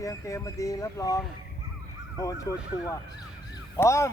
เตรียมเกมมาดีรับรองโดนชัวชัวพร้อม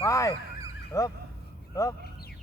ไปเอิบเอิบ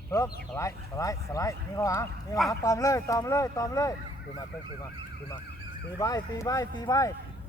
เอิบสไลด์สไลด์สไลด์นี่เขาหานี่เขาหาตอมเลยตอมเลยตอมเลยตีมาเต้นตีมาตีมาตีใบตีใบตีใบ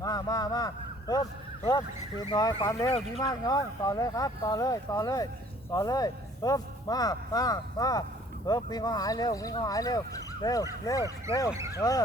มามามาเอิบเอิบตีหน่อยความเร็วดีมากน้องต่อเลยครับ ต่อเลยต่อเลยต่อเลยเอิบมามามา เอิบวิ่งเขาหายเร็ววิ่งเขาหายเร็วเร็วเร็วเร็วเออ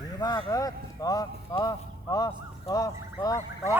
ดีมากเอิบต่อต่อต่อต่อต่อต่อ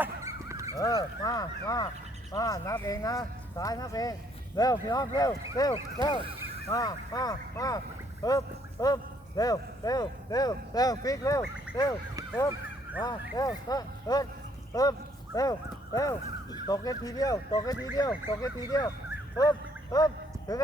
เออมามามานับเองนะสายนับเองเร็วพี่น้องเร็วเร็วเร็วมามามาปึ๊บปึ๊บเร็วเร็วเร็วเร็วฟิกเร็วเร็วปึ๊บมาเร็วเพิ่มเพิ่มปึ๊บเร็วเร็วตกแค่ทีเดียวตกแค่ทีเดียวตกแค่ทีเดียวปึ๊บ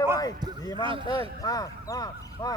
ได้ไวดีมากเต้นมามามา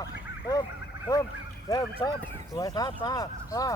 ปึ๊บปึ๊บเร็วครับสวยครับมามา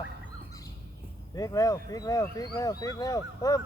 ฟิกเร็วฟิกเร็วฟิกเร็วฟิกเร็วเพิ่ม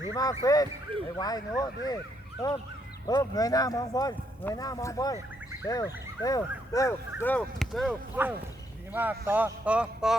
ดีมากฟิกไอ้ไวหนูดีเพิ่มเพิ่มเงยหน้ามองบอลเงยหน้ามองบอลเร็วเร็วเร็วเร็วเร็วเร็วดีมากต่อต่อต่อ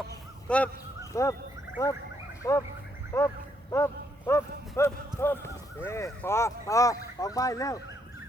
เพิ่มเพิ่มเพิ่มเพิ่มเพิ่มเพิ่มเพิ่มเพิ่มเพิ่มเอ๊ต่อต่อต่อไปเร็ว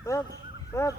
เพิ่ม เพิ่ม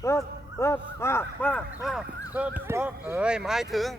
เพิ่มเพิ่มมามามาเพิ่มเพิ่มเอ้ยไม้ถึง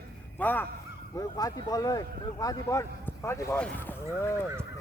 มามือขวาที่บอลเลยมือขวาที่บอลขวาที่บอลเออโอเค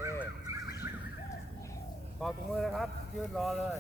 ต่อถุงมือนะครับ ยืดรอเลย